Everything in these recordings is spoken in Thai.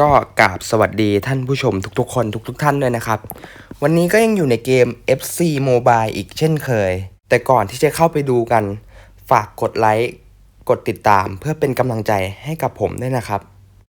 ก็กราบสวัสดีท่านผู้ชมทุกๆ คนทุก ๆ ท่านด้วยนะครับ วันนี้ก็ยังอยู่ในเกม FC Mobile อีกเช่นเคย แต่ก่อนที่จะเข้าไปดูกัน ฝากกดไลค์กดติดตามเพื่อเป็นกำลังใจให้กับผมด้วยนะครับ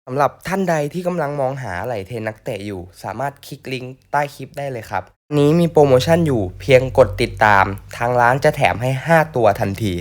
สำหรับท่านใดที่กำลังมองหาไหลเทนนักเตะอยู่ สามารถคลิกลิงก์ใต้คลิปได้เลยครับ นี้มีโปรโมชั่นอยู่เพียงกดติดตาม ทางร้านจะแถมให้ 5 ตัวทันที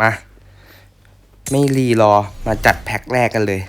มา ไม่รีรอมาจัดแพ็คแรกกันเลย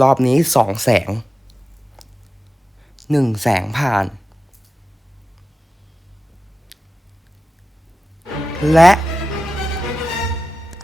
รอบนี้สองแสงหนึ่งแสงผ่าน และ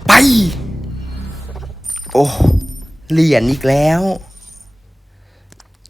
ไป โอ้เหรียญอีกแล้ว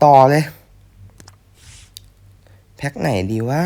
ต่อเลย แพ็คไหนดีว่า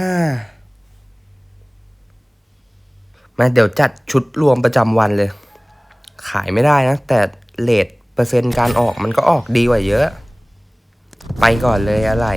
มาเดี๋ยวจัดชุดรวมประจำวันเลย ขายไม่ได้นะ แต่เลท เปอร์เซ็นต์การออกมันก็ออกดีกว่าเยอะ ไปก่อนเลยอะไร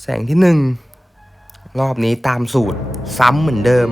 แสงที่หนึ่งรอบนี้ตามสูตรซ้ำเหมือนเดิม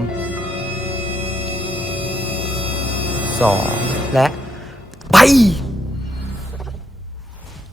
สองและไป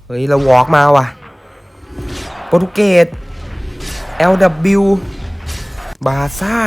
เฮ้ย เราวอล์กมาว่ะ โปรตุเกส LW บาซ่า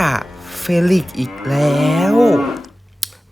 เฟลิกอีกแล้ว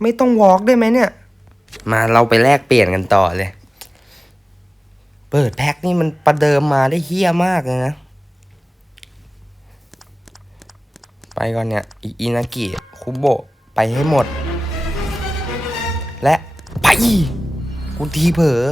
ไม่ต้องวอล์กได้ไหมเนี่ย มาเราไปแลกเปลี่ยนกันต่อเลย เปิดแพ็คนี่มันประเดิมมาได้เฮี้ยมากเลยนะ ไปก่อนเนี่ย อิอินากิ คุโบะ ไปให้หมด และไป กูทีเผลอ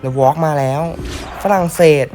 แล้ววอล์กมาแล้ว ฝรั่งเศส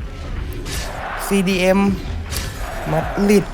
CDM มาดริด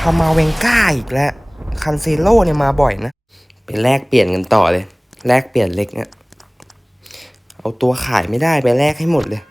พามาเวงก้าอีกแล้ว คันเซโลเนี่ยมาบ่อยนะ ไปแลกเปลี่ยนกันต่อเลย แลกเปลี่ยนเล็กเนี่ยเอาตัวขายไม่ได้ไปแลกให้หมดเลย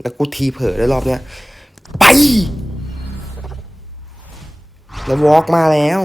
แล้วกูทีเผลอได้รอบเนี้ย ไป แล้ววอล์กมาแล้ว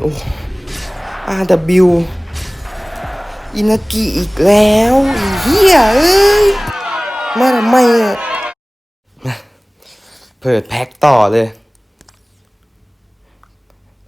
โอ้ RW อินากิอีกแล้วอ้เฮียเอ้ย มาทำไมอะเปิดแพ็คต่อเลย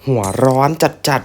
หัวร้อนจัด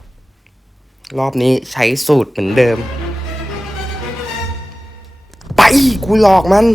ๆ รอบนี้ใช้สูตรเหมือนเดิม ไปกูหลอกมัน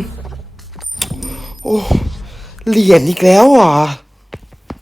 โอ้เหรียญอีกแล้วเหรอ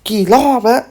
กี่รอบแล้ว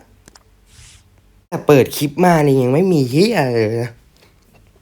แต่เปิดคลิปมานี่ยังไม่มีเฮียเลยนะ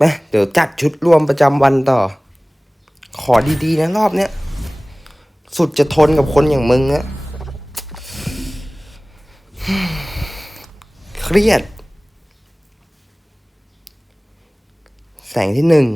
มาเดี๋ยวจัดชุดรวมประจำวันต่อ ขอดีๆนะรอบเนี้ย สุดจะทนกับคนอย่างมึงนะ เค รียด แสงที่หนึ่ง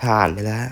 ผ่านไปแล้ว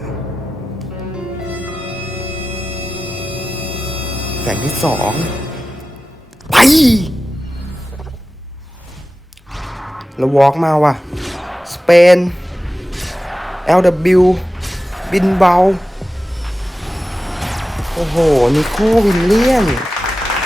แสงที่สอง ไปแล้วอล์กมาว่ะ สเปน LW บินเบา โอ้โห นิโควิลเลียน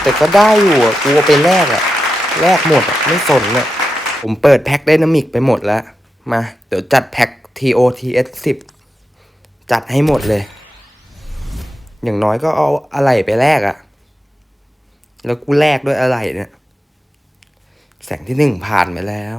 แต่ก็ได้อยู่อะ กูเอาไปแลกอะ แลกหมดไม่สนอะผมเปิดแพ็คไดนามิกไปหมดแล้ว มา เดี๋ยวจัดแพ็ค TOTS 10 จัดให้หมดเลย อย่างน้อยก็เอาอะไรไปแลกอะแล้วกูแลกด้วยอะไรเนี่ย แสงที่หนึ่งผ่านไปแล้ว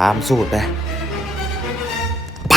ตามสูตรไปไป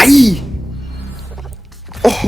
โอ้โห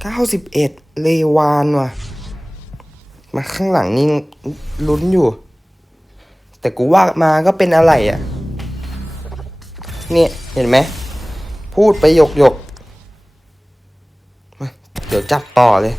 เก้าสิบเอ็ดเลวานว่ะ มาข้างหลังนี่ลุ้นอยู่ แต่กูว่ามาก็เป็นอะไรอะ่ะเนี่ยเห็นไหม พูดไปหยกหยกมาเดี๋ยวจับต่อเลย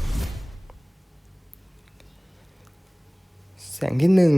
แสงที่หนึ่ง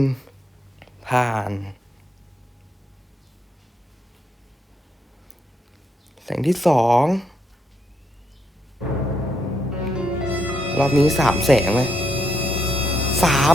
ผ่าน แสงที่สองรอบนี้สามแสงเลย สาม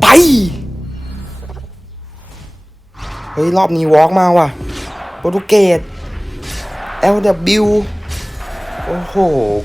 ไป เฮ้ย รอบนี้วอล์กมาว่ะโปรตุเกส LW โอ้โห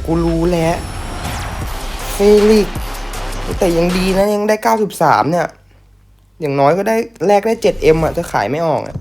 กูรู้แล้ว เฟลิก แต่ยังดีนะ ยังได้ 93 เนี่ย อย่างน้อยก็ได้แลกได้ 7M อะ จะขายไม่ออกอะ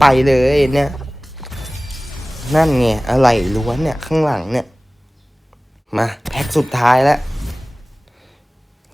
ไปเลยเนี่ย นั่นไง อะไรล้วนเนี่ย ข้างหลังเนี่ย มา แพ็คสุดท้ายแล้ว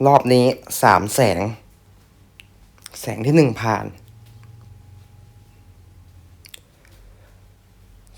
รอบนี้สามแสง แสงที่หนึ่งผ่าน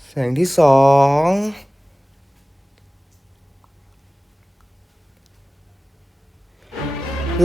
แสงที่สอง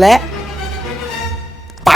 และไป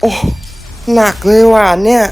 โอ้หนักเลยว่ะเนี่ย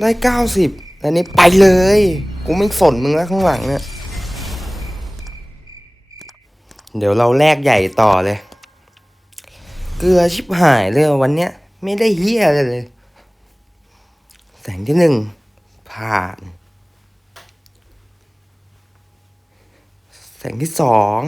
ได้เก้าสิบแต่นี้ไปเลย กูไม่สนมึงแล้วข้างหลังเนี่ย เดี๋ยวเราแลกใหญ่ต่อเลย เกลือชิบหายเลยวันเนี้ย ไม่ได้เฮียอะไรเลย แสงที่หนึ่งผ่าน แสงที่สอง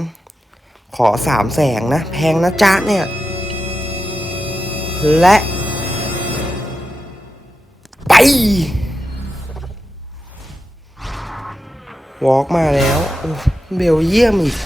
ขอสามแสงนะ แพงนะจ๊ะเนี่ย และ ไป วอล์กมาแล้ว โอ้เบลเยี่ยมอีก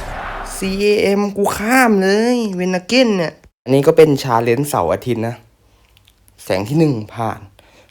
CAM กูข้ามเลยเวนาเกนเนี่ย อันนี้ก็เป็นชาเลนจ์เสาร์อาทิตย์นะ แสงที่หนึ่งผ่าน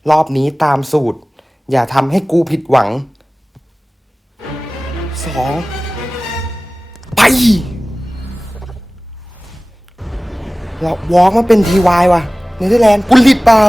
รอบนี้ตามสูตร อย่าทำให้กูผิดหวังสองไป เราวอล์กมาเป็นทีวายว่ะเนเธอร์แลนด์กุลิตเปล่า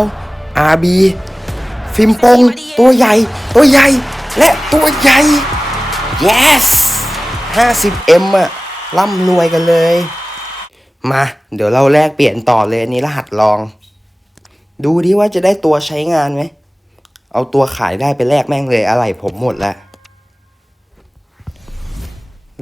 RB ฟิมปง ตัวใหญ่ ตัวใหญ่ และตัวใหญ่ yes 50M อะ ร่ำรวยกันเลย มา เดี๋ยวเราแลกเปลี่ยนต่อเลยอันนี้รหัสลอง ดูดิว่าจะได้ตัวใช้งานไหม เอาตัวขายได้ไปแลกแม่งเลยอะไรผมหมดแล้ว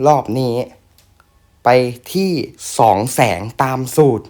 รอบนี้ ไปที่สองแสงตามสูตร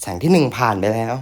แสงที่หนึ่งผ่านไปแล้ว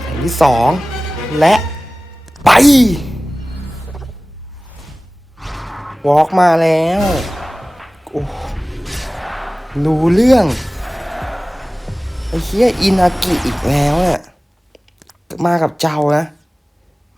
แสงที่สองและไป วอล์กมาแล้วโอ้รู้เรื่องไอ้เฮียอินากิอีกแล้วเนี่ยมากับเจ้านะ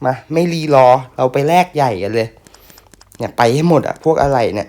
มาไม่รีรอเราไปแลกใหญ่กันเลย เนี่ยไปให้หมดอะพวกอะไรเนี่ย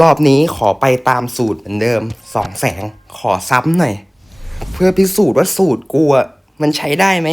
รอบนี้ขอไปตามสูตรเหมือนเดิมสองแสงขอซ้ำหน่อย เพื่อพิสูจน์ว่าสูตรกูอะมันใช้ได้ไหม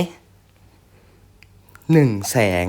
หนึ่งแสง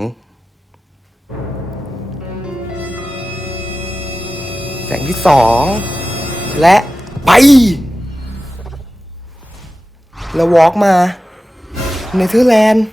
แสงที่สองและไป แล้ววอล์กมาเนเธอร์แลนด์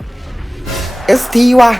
ST ว่ะ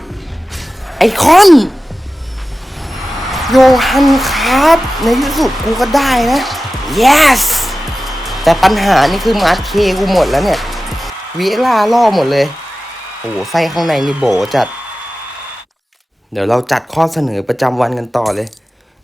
ไอคอน โยฮันครับ ในที่สุดกูก็ได้นะ yes แต่ปัญหานี่คือมาร์คเคกูหมดแล้วเนี่ย วิลาล่อหมดเลย โอ้โห ไส้ข้างในนี่โบจัด เดี๋ยวเราจัดข้อเสนอประจำวันกันต่อเลย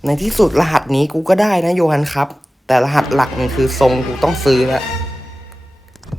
ในที่สุดรหัสนี้กูก็ได้นะโยฮันครับ แต่รหัสหลักนี่คือทรงกูต้องซื้อล้ว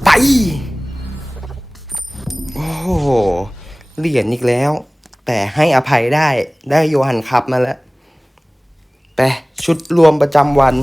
ไป โอ้โหเหรียญอีกแล้ว แต่ให้อภัยได้ได้โยฮันครับมาแล้วไปชุดรวมประจำวัน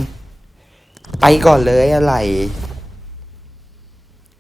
ไปก่อนเลยอะไร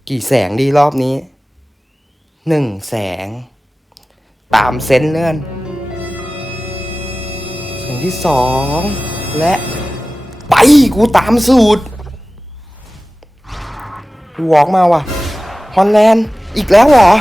กี่แสงดีรอบนี้หนึ่งแสง ตามเซนเลื่อน แสงที่สองและไปกูตามสูตรกูวอล์กมาว่ะฮอลแลนด์อีกแล้วเหรอ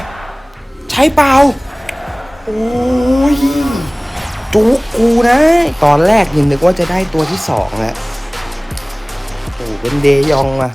ใช้เปล่า โอ้ยจุกกูนะ ตอนแรกยังนึกว่าจะได้ตัวที่สองแล้วโอ้เป็นเดยองว่ะ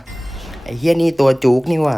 ไอ้เฮียนี่ตัวจุกนี่ว่ะ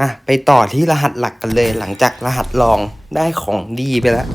อะ ไปต่อที่รหัสหลักกันเลยหลังจากรหัสรองได้ของดีไปแล้ว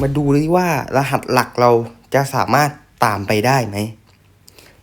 มาดูดิว่ารหัสหลักเราจะสามารถตามไปได้ไหม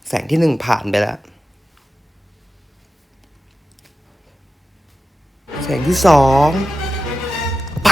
แสงที่หนึ่งผ่านไปแล้ว แสงที่สองไป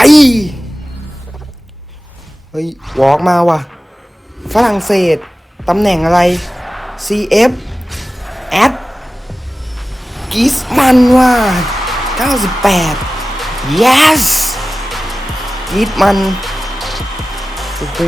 เฮ้ย วอล์กมาว่ะ ฝรั่งเศส ตำแหน่งอะไร CF แอดกิสมันว่ะ98 yes กิสมัน โอ้โห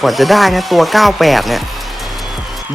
กว่าจะได้นะตัว 98 เนี่ย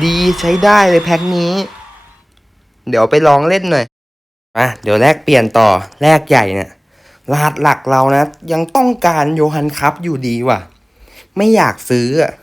ดีใช้ได้เลยแพ็คนี้ เดี๋ยวไปลองเล่นหน่อยอะเดี๋ยวแลกเปลี่ยนต่อแลกใหญ่เนี่ยรหัสหลักเรานะ ยังต้องการโยฮันคัพอยู่ดีว่ะ ไม่อยากซื้ออะ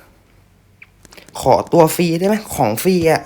ขอตัวฟรีได้ไหมของฟรีอะ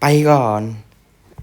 ไปก่อน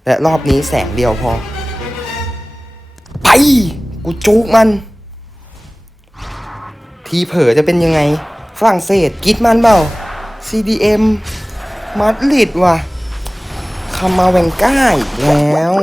และรอบนี้แสงเดียวพอ ไป กูจุกมัน ทีเผลอจะเป็นยังไง ฝรั่งเศสกิดมันเปล่า CDM มาดริดว่ะคามาแวงก้าอีกแล้ว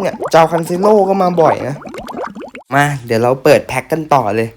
เนี่ยเจ้าคันซิโลก็มาบ่อยนะ มา เดี๋ยวเราเปิดแพ็กกันต่อเลย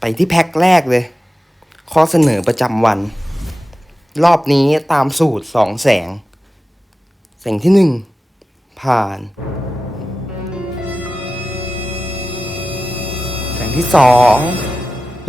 ไปที่แพ็กแรกเลย ข้อเสนอประจำวัน รอบนี้ตามสูตรสองแสง แสงที่หนึ่งผ่าน ที่สอง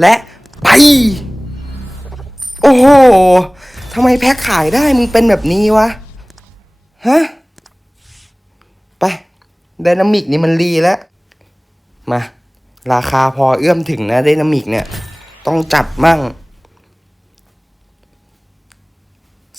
และไป โอ้โหทำไมแพ็คขายได้มึงเป็นแบบนี้วะ ฮะ ไปไดนามิกนี่มันรีแล้ว มา ราคาพอเอื้อมถึงนะไดนามิกเนี่ย ต้องจัดมั่ง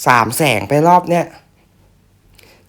สามแสงไปรอบเนี้ย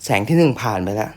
แสงที่หนึ่งผ่านไปแล้ว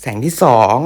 แสงที่สอง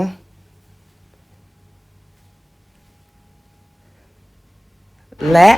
และ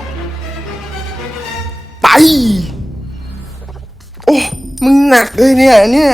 ไป โอ้ มึงหนักเลยเนี่ยเนี่ย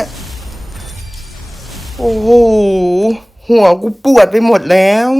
โอ้โห หัวกูปวดไปหมดแล้ว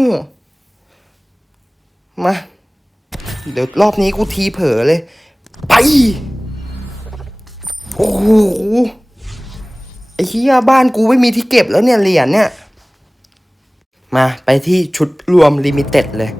มา เดี๋ยวรอบนี้กูทีเผลอเลย ไป โอ้โห ไอ้เหี้ยบ้านกูไม่มีที่เก็บแล้วเนี่ยเหรียญเนี่ย มาไปที่ชุดรวมลิมิเต็ดเลย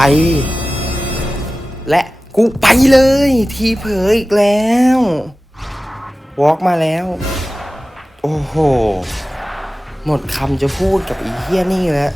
ไป และกูไปเลย ทีเผลออีกแล้ววอล์กมาแล้ว โอ้โห หมดคำจะพูดกับอีเฮียนี่แล้ว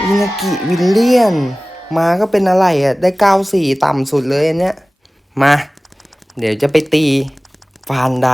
อินากิวิลเลียน มาก็เป็นอะไรอะ ได้เก้าสี่ต่ำสุดเลยอันเนี้ย มา เดี๋ยวจะไปตีฟานได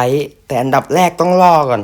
แต่อันดับแรกต้องล่อก่อน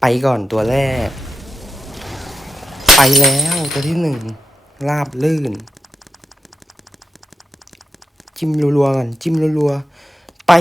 ไปก่อนตัวแรก ไปแล้วตัวที่หนึ่งลาบลื่น จิ้มรัวๆก่อนจิ้มรัวๆไป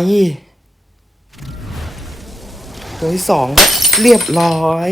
ตัวที่สองก็เรียบร้อย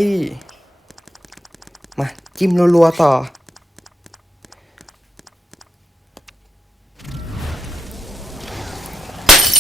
มา จิ้มรัวๆต่อ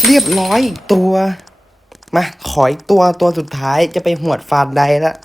เรียบร้อยอีกตัว มา ขออีกตัวตัวสุดท้ายจะไปหวดฟาดใดแล้ว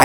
ไป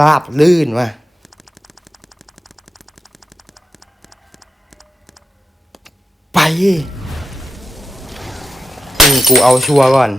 ลาบลื่นว่ะไปอืมกูเอาชัวร์ก่อน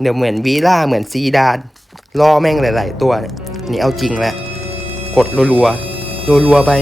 เดี๋ยวเหมือนวีล่าเหมือนซีดานล่อแม่งหลาย ๆ ตัวเนี่ยนี่เอาจริงแล้ว กดรัวๆรัวๆไป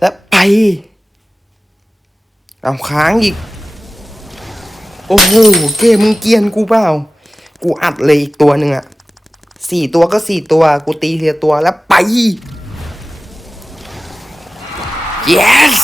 แล้วไปเอาค้างอีก โอ้โหเกมมึงเกียนกูเปล่า กูอัดเลยอีกตัวหนึ่งอะสี่ตัวก็สี่ตัว กูตีเทียตัวแล้วไป yes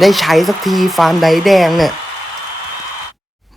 ได้ใช้สักทีฟานไดแดงเนี่ย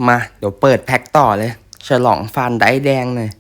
มา เดี๋ยวเปิดแพ็คต่อเลย ฉลองฟานไดแดงหน่อย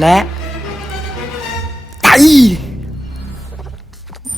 และ ไป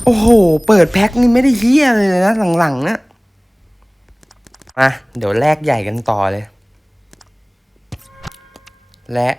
โอ้โห เปิดแพ็คนี่ไม่ได้เฮี้ยเลยนะ หลังๆนะมาเดี๋ยวแลกใหญ่กันต่อเลย และ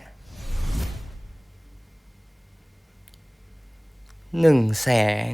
หนึ่งแสง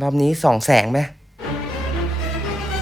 รอบนี้สองแสงไหม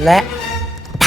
และ ไป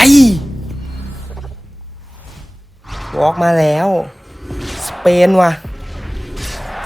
วอล์กมาแล้ว สเปนว่ะ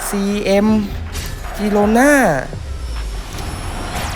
CM กิโลนา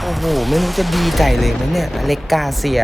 โอ้โห ไม่รู้จะดีใจเลยไหมเนี่ย อเล็กกาเซีย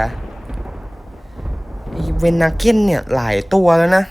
อีเวนนาเคนเนี่ย หลายตัวแล้วนะ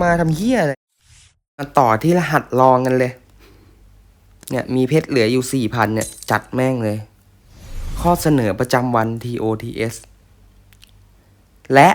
มาทำเฮี้ยเลยมาต่อที่รหัสรองกันเลย เนี่ย มีเพชรเหลืออยู่สี่พันเนี่ย จัดแม่งเลย ข้อเสนอประจำวัน TOTS และ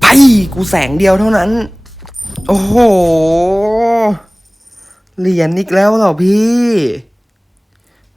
ไปกูแสงเดียวเท่านั้น โอ้โห เหรียญอีกแล้วเหรอพี่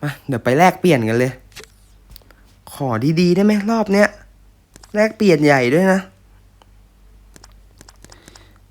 มา เดี๋ยวไปแลกเปลี่ยนกันเลย ขอดีๆได้ไหมรอบเนี้ย แลกเปลี่ยนใหญ่ด้วยนะ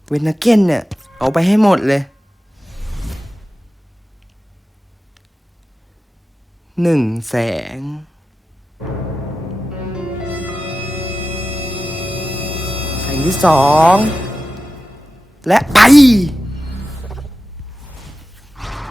เวนนาเก้นเนี่ย เอาไปให้หมดเลย หนึ่งแสงแสงที่สอง และไป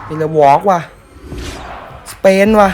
เป็นระวอกว่ะ สเปนว่ะ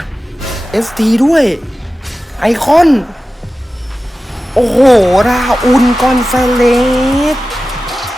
ST ด้วย ไอคอน โอ้โห ราอุนกอนเซเลส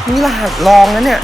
นี่รหัสรองนะเนี่ย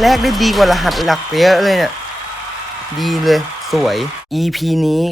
แลกได้ดีกว่ารหัสหลักเยอะเลยเนี่ย ดีเลยสวย EP นี้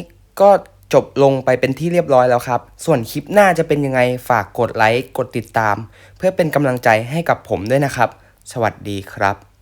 ก็จบลงไปเป็นที่เรียบร้อยแล้วครับ ส่วนคลิปหน้าจะเป็นยังไงฝากกดไลค์ กดติดตาม เพื่อเป็นกำลังใจให้กับผมด้วยนะครับ สวัสดีครับ